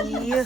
അയ്യോ.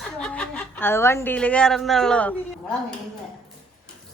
അത് വണ്ടിയിൽ കയറുന്നുള്ളോ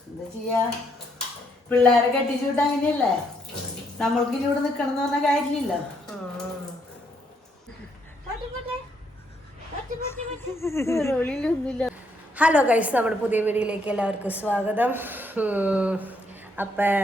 എന്താ ചെയ്യാ? പിള്ളേരെ കെട്ടിച്ചു വിട്ടാ അങ്ങനെയല്ലേ? നമ്മൾക്ക് ഇനി ഇവിടെ നിക്കണം എന്ന് പറഞ്ഞ ഒന്നുമില്ല ഹലോ ഗൈസ് നമ്മുടെ പുതിയ വീഡിയോയിലേക്ക് എല്ലാവർക്കും സ്വാഗതം. അപ്പം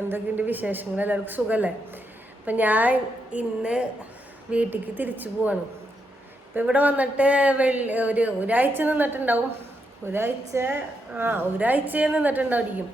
എന്തൊക്കെയുണ്ട് വിശേഷങ്ങൾ? എല്ലാവർക്കും സുഖല്ലേ? അപ്പം ഞാൻ ഇന്ന് വീട്ടിലേക്ക് തിരിച്ചു പോവാണ്. ഇപ്പം ഇവിടെ വന്നിട്ട് വെള്ളി ഒരു ഒരാഴ്ച നിന്നിട്ടുണ്ടാവും. ഒരാഴ്ച ആ ഒരാഴ്ച നിന്നിട്ടുണ്ടായിരിക്കും.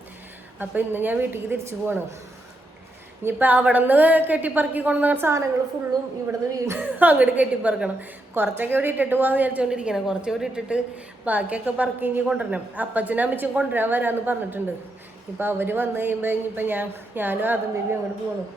അപ്പം ഇന്ന് ഞാൻ വീട്ടിലേക്ക് തിരിച്ചു പോകണം ഇനിയിപ്പോൾ അവിടെ നിന്ന് കെട്ടിപ്പറക്കി കൊണ്ടുവന്ന സാധനങ്ങൾ ഫുള്ളും ഇവിടെ നിന്ന് വീണ് അങ്ങോട്ട് കെട്ടിപ്പറക്കണം. കുറച്ചൊക്കെ ഇവിടെ ഇട്ടിട്ട് പോകാമെന്ന് വിചാരിച്ചുകൊണ്ടിരിക്കണം കുറച്ച് ഇവിടെ ഇട്ടിട്ട് ബാക്കിയൊക്കെ പറക്കി ഇനി കൊണ്ടുവരണം. അപ്പച്ചനും അമ്മച്ചും കൊണ്ടുവരാൻ വരാമെന്ന് പറഞ്ഞിട്ടുണ്ട്. ഇപ്പം അവർ വന്നു കഴിയുമ്പോൾ ഇനിയിപ്പോൾ ഞാൻ ഞാനും ആദ്യം അങ്ങോട്ട് പോകണം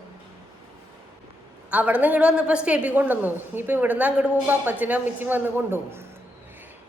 അവിടെ നിന്ന് ഇങ്ങോട്ട് വന്നപ്പോൾ സ്റ്റേപ്പിൽ കൊണ്ടുവന്നു. ഇനിയിപ്പോൾ ഇവിടെ നിന്ന് അങ്ങോട്ട് പോകുമ്പോൾ അപ്പച്ചനും അമ്മച്ചും വന്ന് കൊണ്ടുപോകും.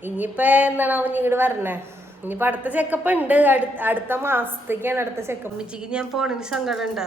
ഇനിയിപ്പോൾ എന്താണ് അവൻ ഇങ്ങോട്ട് വരണേ? ഇനിയിപ്പോൾ അടുത്ത ചെക്കപ്പ് ഉണ്ട്. അടുത്ത മാസത്തേക്കാണ് അടുത്ത ചെക്കപ്പ് അമ്മച്ചിക്ക് ഞാൻ പോണതിന് സങ്കടം ഉണ്ടാ?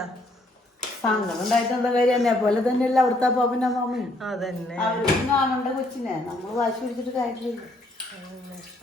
സങ്കടം ഉണ്ടായിട്ട് എന്താ കാര്യം എന്നെ പോലെ തന്നെയല്ല അവിടുത്തെ അപ്പാപ്പന്റെ അമ്മാമ്മയും അതന്നെ. അവരും കാണണ്ട കൊച്ചിനെ? നമ്മൾ വാശി പിടിച്ചിട്ട് കാര്യമില്ല.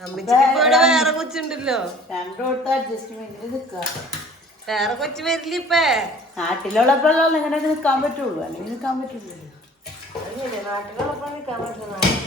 അമ്മച്ചിക്ക് വേറെ കൊച്ചുണ്ടല്ലോ. രണ്ടോടത്ത് അഡ്ജസ്റ്റ്മെന്റിൽ നിൽക്കുക. വേറെ കൊച്ചു വരില്ല ഇപ്പേ. നാട്ടിലുള്ളപ്പോഴല്ലോ ഇങ്ങനെ നിൽക്കാൻ പറ്റുള്ളൂ. അല്ലെങ്കിൽ നിൽക്കാൻ പറ്റുള്ളൂ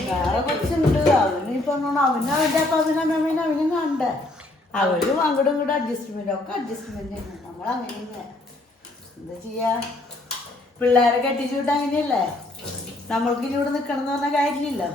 വേറെ കൊച്ചുണ്ട്. അവന് ഇപ്പൊ അവന് അവന്റെ അപ്പാപ്പനും അമ്മേനും അവനും കാണണ്ടേ അവരും അങ്ങോട്ടും ഇങ്ങോട്ടും അഡ്ജസ്റ്റ്മെന്റ് ഒക്കെ അഡ്ജസ്റ്റ്മെന്റ് തന്നെ നമ്മളങ്ങനെയല്ലേ എന്താ ചെയ്യാ? പിള്ളേരെ കെട്ടിച്ചു വിട്ട അങ്ങനെയല്ലേ? നമ്മൾക്ക് ഇനി ഇവിടെ നിക്കണം എന്ന് പറഞ്ഞ കാര്യമില്ലല്ലോ.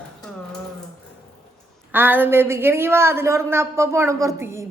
ആദ്യം ബേബിക്കാണെങ്കിൽ വാതിൽ തുറന്ന അപ്പ പോണം പുറത്തേക്ക്.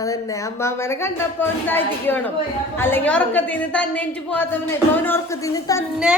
അതന്നെ അമ്മാമ്മനെ കണ്ടപ്പോ ഉണ്ടായിരിക്കണം അല്ലെങ്കിൽ ഉറക്കത്തിന് തന്നെ എനിക്ക് പോകാത്തവനെ ഇപ്പൊ അവൻ ഉറക്കത്തിന് തന്നെ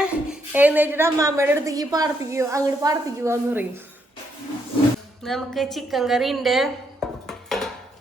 എഴുന്നേറ്റിട്ട് അമ്മാമ്മയുടെ അടുത്തേക്ക് പാടത്തേക്ക് അങ്ങോട്ട് പാടത്തേക്ക് പോവാന്ന് പറയും. നമുക്ക് ചിക്കൻ കറി ഉണ്ട്.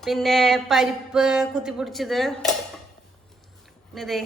പിന്നെ പരിപ്പ് കുത്തിപ്പൊടിച്ചത്. പിന്നെ ദേ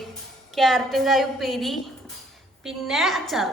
ക്യാരറ്റും കായ ഉപ്പേരി പിന്നെ അച്ചാർ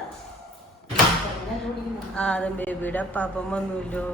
ആദ്യം ബേബിയുടെ അപ്പാപ്പം വന്നൂല്ലോ.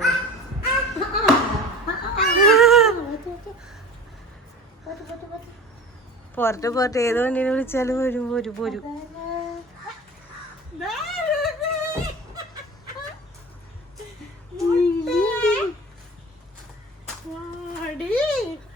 പോരട്ടെ പോരട്ടെ. ഏത് വണ്ടിനെ വിളിച്ചാലും വരും പോരും പോരും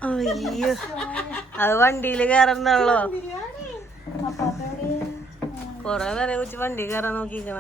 അയ്യോ. അത് വണ്ടിയിൽ കയറണല്ലോ കൊറേ നേരം കുറിച്ച് വണ്ടി കയറാൻ നോക്കിക്കണ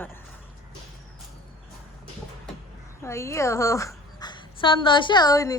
അയ്യോ. സന്തോഷാവന്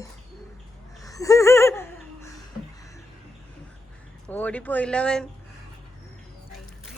ഓടിപ്പോയില്ലവൻ.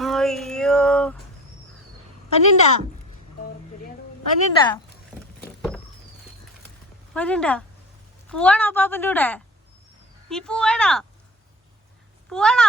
അയ്യോ. പനിണ്ടാ പനിണ്ടാ പനിണ്ടാ പോവാണോ പാപ്പന്റെ കൂടെ? നീ പോവാണോ? പോവാണോ?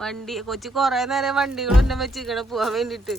വണ്ടി കൊച്ചി കൊറേ നേരം വണ്ടികൾ ഉന്നെ വെച്ചിക്കണ പോവാൻ വേണ്ടിട്ട്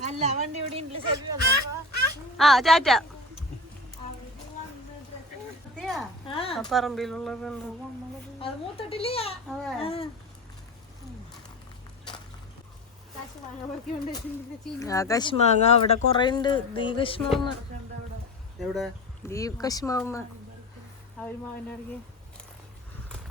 ആ ചാറ്റ പറമ്പിലുള്ള ആ. കശ്മാങ്ങ അവിടെ കൊറേ ഉണ്ട് ദീ കശ്മാവ ദീ കശ്മാവ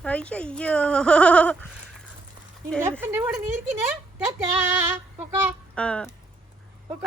അയ്യോ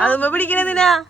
അതുമ്പോ പിടിക്കണെന്തിനാ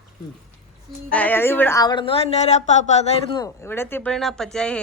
അത് ഇവിടെ അവിടെ നിന്ന് വന്നവര് അപ്പാപ്പ അതായിരുന്നു. ഇവിടെ എത്തിയപ്പോഴാണ് അപ്പച്ചായേ.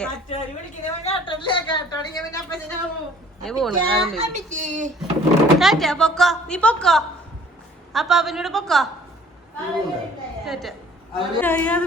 നീ പോണു ടാറ്റ പൊക്കോ. നീ പൊക്കോ. അപ്പാപ്പനോട് പൊക്കോ. ടാറ്റ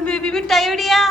ബേബി മിഠായി എവിടെയാ?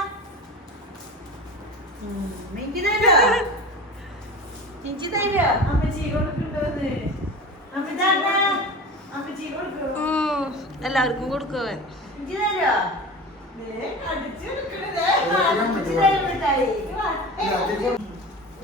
എല്ലാവർക്കും കൊടുക്കുവൻ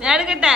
ഞാൻ എടുക്കട്ടെ?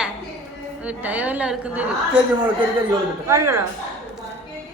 മിഠായി എല്ലാവർക്കും തരും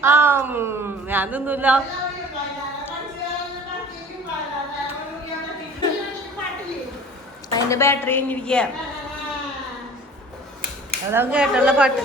ആ ഞാൻ തിന്നൂല്ലോ. അതിന്റെ ബാറ്ററി കഴിഞ്ഞിരിക്കുക അതാവും കേട്ടുള്ള പാട്ട്.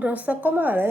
ഡ്രസ്സൊക്കെ മാറി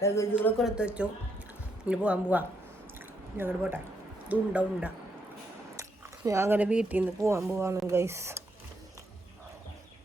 ലഗേജുകളൊക്കെ എടുത്ത് വെച്ചു ഇനി പോവാൻ പോവാം ഞങ്ങൾ പോട്ടെ ഉണ്ട ഉണ്ട ഞാൻ അങ്ങനെ വീട്ടിൽ നിന്ന് പോകാൻ പോവാണ് ഗൈസ്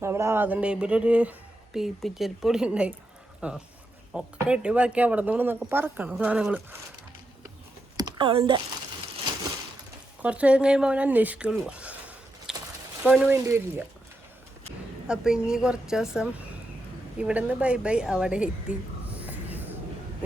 നമ്മുടെ ആദം ബേബിയുടെ ഒരു പി പീപ്പിച്ചെരിപ്പൊടി ഉണ്ടായി ആ ഒക്കെ കെട്ടി ബാക്കി അവിടെ നിന്ന് നിന്നൊക്കെ പറക്കണം സാധനങ്ങൾ അവന്റെ കുറച്ച് നേരം കഴിയുമ്പോൾ അവൻ അന്വേഷിക്കുള്ളൂ അപ്പോൾ അവന് വേണ്ടി വരില്ല അപ്പം ഇനി കുറച്ച് ദിവസം ഇവിടെ നിന്ന് ബൈ ബൈ അവിടെ എത്തി.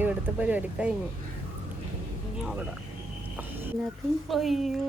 ഇവിടുത്തെ പരിപാടി കഴിഞ്ഞു. അവിടെ. അയ്യോ.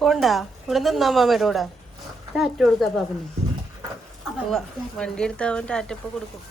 പോണ്ട. ഇവിടെ നിന്നാ മാമയുടെ കൂടെ. ടാറ്റ കൊടുക്കാം പാപ്പന്. വണ്ടി എടുത്താവും ടാറ്റപ്പ കൊടുക്കും.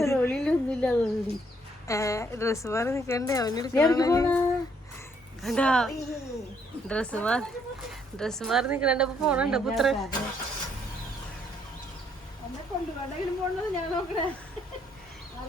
ഒന്നുമില്ല ഒളിയിലൊന്നുമില്ല അതുകൊണ്ട്. ഡ്രസ് മാറി നിൽക്കണ്ടേ അവന് എവിടേക്ക് പോണാ? കണ്ടാ ഡ്രസ് മാറി ഡ്രസ് മാറി നിക്കണപ്പോ പോണണ്ട പുത്രൻ.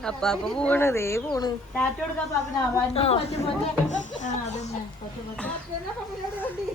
അപ്പ അപ്പൊ പോണ് ദേ പോണ്. അയ്യോ അതിനെ നിനക്ക് വണ്ടി പച്ച പച്ച ആ അതന്നെ പച്ച പച്ച കൈ വണ്ടി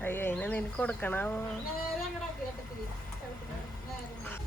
അയ്യോ അതിനെ നിനക്ക് കൊടുക്കണാവോ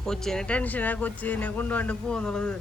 കൊച്ചിന് ടെൻഷനാ കൊച്ചിനെ കൊണ്ടുപോണ്ട് പോന്നുള്ളത്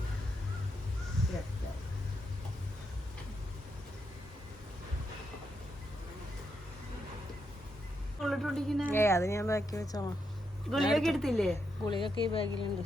ഉള്ളിട്ടോണ്ടിരിക്കുന്ന ഏ അത് ഞാൻ ബാക്കി വെച്ചോളാം. ഗുളിയൊക്കെ എടുത്തില്ലേ? ഗുളികയൊക്കെ ഈ ബാഗിലുണ്ട്.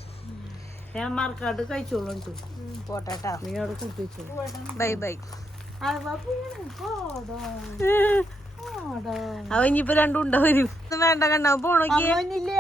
ഞാൻ മറക്കാണ്ട് കഴിച്ചോളൂ പോട്ടാട്ടാ. നീ അവിടെ കുട്ടിച്ചു ബൈ ബൈ. അവ ഇനിയിപ്പോ രണ്ടും ഉണ്ടാ വരും ഇത് വേണ്ട കണ്ടാവും പോണോ അമ്മന്നില്ല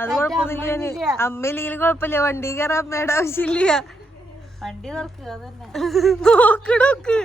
അത് കുഴപ്പമൊന്നുമില്ല അമ്മയില്ലെങ്കിലും കുഴപ്പമില്ല. വണ്ടി കയറാൻ അമ്മയുടെ ആവശ്യമില്ല. വണ്ടി നോക്ക് നോക്ക്.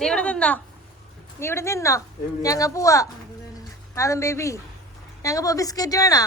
നീ ഇവിടെ നിന്നോ? നീ ഇവിടെ നിന്നോ? ഞങ്ങ പോവാ. അതും ബേബി ഞങ്ങ പോ ബിസ്ക്കറ്റ് വേണോ?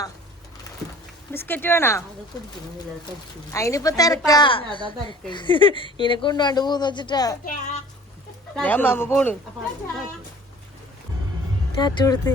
ബിസ്ക്കറ്റ് വേണോ? അത് കുടിക്കുന്നില്ല കഴിച്ചു. അതിനിപ്പോ തിരക്കാ. ഇതിനെ കൊണ്ടുപോണ്ട് പോന്ന് വെച്ചിട്ടാ. ഞാൻ മാമ പോണ്. ടാറ്റ കൊടുത്ത്.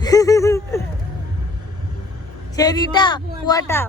ശരിട്ടാ പോവാട്ടാ.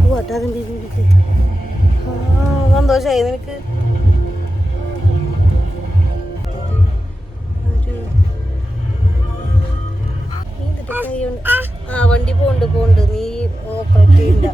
പോവാട്ടാ സന്തോഷായി നിനക്ക്. ആ വണ്ടി പോണ്ട് പോണ്ട് നീ ഓപ്പറേറ്റ് ചെയ്യണ്ട.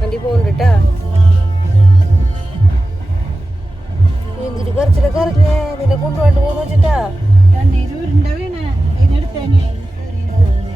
വണ്ടി പോണ്ട് നീ എന്തിട്ട് കറിച്ചിട്ട് കറങ്ങേ നിന്നെ കൊണ്ടുപോയിട്ട് പോന്ന് വെച്ചിട്ടാ?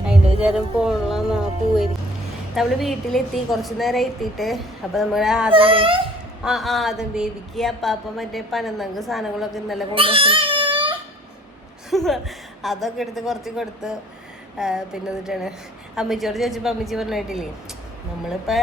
അതിന്റെ വിചാരം പോണല്ലാന്നാ പോവായിരിക്കും. നമ്മൾ വീട്ടിലെത്തി. കുറച്ചു നേരം എത്തിയിട്ട് അപ്പൊ നമ്മൾ ആദ്യം ആ ആദ്യം ബേബിക്ക് അപ്പാപ്പ മറ്റേ പനന്നങ്ക് സാധനങ്ങളൊക്കെ ഇന്നലെ കൊണ്ടുവന്നു. അതൊക്കെ എടുത്ത് കുറച്ച് കൊടുത്തു. പിന്നെ എന്നിട്ടാണ്. അമ്മച്ചിയോട് ചോദിച്ചപ്പോൾ അമ്മച്ചി പറഞ്ഞിട്ടില്ലേ നമ്മളിപ്പോൾ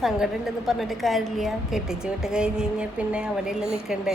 സങ്കടം ഉണ്ടെന്ന് പറഞ്ഞിട്ട് കാര്യമില്ല. കെട്ടിച്ച് വിട്ട് കഴിഞ്ഞു കഴിഞ്ഞാൽ പിന്നെ അവിടെയല്ലേ നിൽക്കണ്ടേ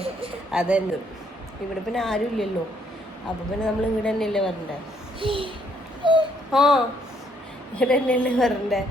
അതന്നെ. ഇവിടെ പിന്നെ ആരും ഇല്ലല്ലോ. അപ്പോൾ പിന്നെ നമ്മൾ ഇവിടെ തന്നെയല്ലേ വരണ്ടേ? ആ ഇവിടെ തന്നെയല്ലേ വരണ്ടേ?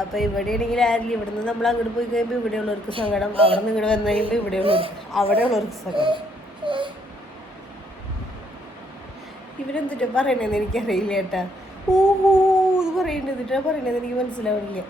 അപ്പോൾ ഇവിടെ ആണെങ്കിൽ ആരില്ല. ഇവിടെ നിന്ന് നമ്മൾ അങ്ങോട്ട് പോയി കഴിയുമ്പോൾ ഇവിടെയുള്ളവർക്ക് സങ്കടം. അവിടെ നിന്ന് ഇവിടെ വന്നു കഴിയുമ്പോൾ ഇവിടെയുള്ളവർക്ക് അവിടെയുള്ളവർക്ക് സങ്കടം. ഇവരെന്തിട്ടോ പറയണേന്ന് എനിക്കറിയില്ല ഏട്ടാ. ഊഹൂ. ഇത് പറയണ്ടത് പറയുന്നത് എനിക്ക് മനസ്സിലാവുന്നില്ല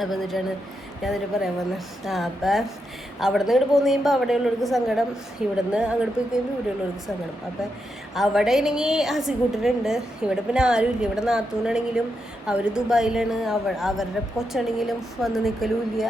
അപ്പം എന്നിട്ടാണ് ഞാൻ എന്നിട്ട് പറയാൻ വന്നത് ആ അപ്പം അവിടെ നിന്ന് ഇങ്ങോട്ട് പോകുന്ന കഴിയുമ്പോൾ അവിടെയുള്ളവർക്ക് സങ്കടം ഇവിടെ നിന്ന് അങ്ങോട്ട് പോയി കഴിയുമ്പോൾ ഇവിടെയുള്ളവർക്ക് സങ്കടം. അപ്പം അവിടെ ഇല്ലെങ്കിൽ ഹസിക്കൂട്ടനുണ്ട് ഇവിടെ പിന്നെ ആരും ഇല്ല. ഇവിടെ നാത്തൂനാണെങ്കിലും അവർ ദുബായിലാണ്. അവ അവരുടെ കൊച്ചാണെങ്കിലും വന്ന് നിൽക്കലും ഇല്ല.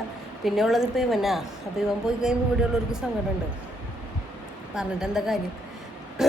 പിന്നെ ഉള്ളത് ഇപ്പോൾ ഇവനാ. അപ്പോൾ ഇവൻ പോയി കഴിയുമ്പോൾ ഇവിടെയുള്ളവർക്ക് സങ്കടമുണ്ട്. പറഞ്ഞിട്ട് എന്താ കാര്യം?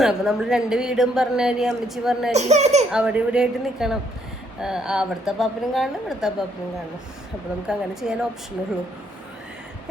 അപ്പൊ നമ്മൾ രണ്ട് വീടും പറഞ്ഞാൽ അമ്മച്ചി പറഞ്ഞാൽ അവിടെ ഇവിടെ ആയിട്ട് നിൽക്കണം അവിടുത്തെ പാപ്പനും കാണണം ഇവിടുത്തെ പാപ്പനും കാണണം. അപ്പൊ നമുക്ക് അങ്ങനെ ചെയ്യാൻ ഓപ്ഷനുള്ളൂ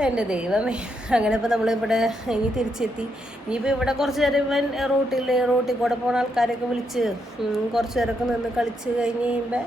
എന്റെ ദൈവമേ. അങ്ങനെ ഇപ്പോൾ നമ്മളിവിടെ ഇനി തിരിച്ചെത്തി. ഇനിയിപ്പോൾ ഇവിടെ കുറച്ച് നേരം ഇവൻ റോട്ടിൽ റോട്ടിൽ കൂടെ പോണ ആൾക്കാരൊക്കെ വിളിച്ച് കുറച്ച് നേരമൊക്കെ നിന്ന് കളിച്ച് കഴിഞ്ഞ് കഴിയുമ്പോൾ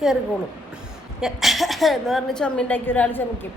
കയറിക്കോളും എന്ന് പറഞ്ഞ് ചമ്മിണ്ടാക്കി ഒരാൾ ചുമക്കും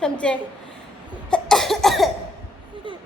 ചുമച്ചേ.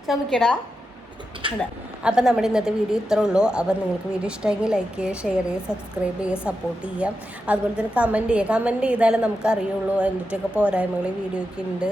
ചുമക്കടാ അതാ. അപ്പം നമ്മുടെ ഇന്നത്തെ വീഡിയോ ഇത്രേ ഉള്ളൂ. അപ്പം നിങ്ങൾക്ക് വീഡിയോ ഇഷ്ടമെങ്കിൽ ലൈക്ക് ചെയ്യുക ഷെയർ ചെയ്യുക സബ്സ്ക്രൈബ് ചെയ്യുക സപ്പോർട്ട് ചെയ്യുക. അതുപോലെ തന്നെ കമന്റ് ചെയ്യുക. കമന്റ് ചെയ്താലേ നമുക്ക് അറിയുള്ളൂ എന്തൊക്കെ പോരായ്മകൾ വീഡിയോയ്ക്ക് ഉണ്ട്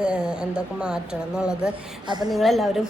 എന്തൊക്കെ മാറ്റണം എന്നുള്ളത്. അപ്പം നിങ്ങളെല്ലാവരും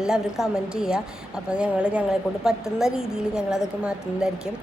എല്ലാവരും കമന്റ് ചെയ്യുക. അപ്പം ഞങ്ങൾ ഞങ്ങളെ കൊണ്ട് പറ്റുന്ന രീതിയിൽ ഞങ്ങളതൊക്കെ മാറ്റുന്നതായിരിക്കും.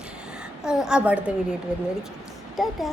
അപ്പോൾ അടുത്ത വീഡിയോ ആയിട്ട് വരുന്നതായിരിക്കും. ടാറ്റാ!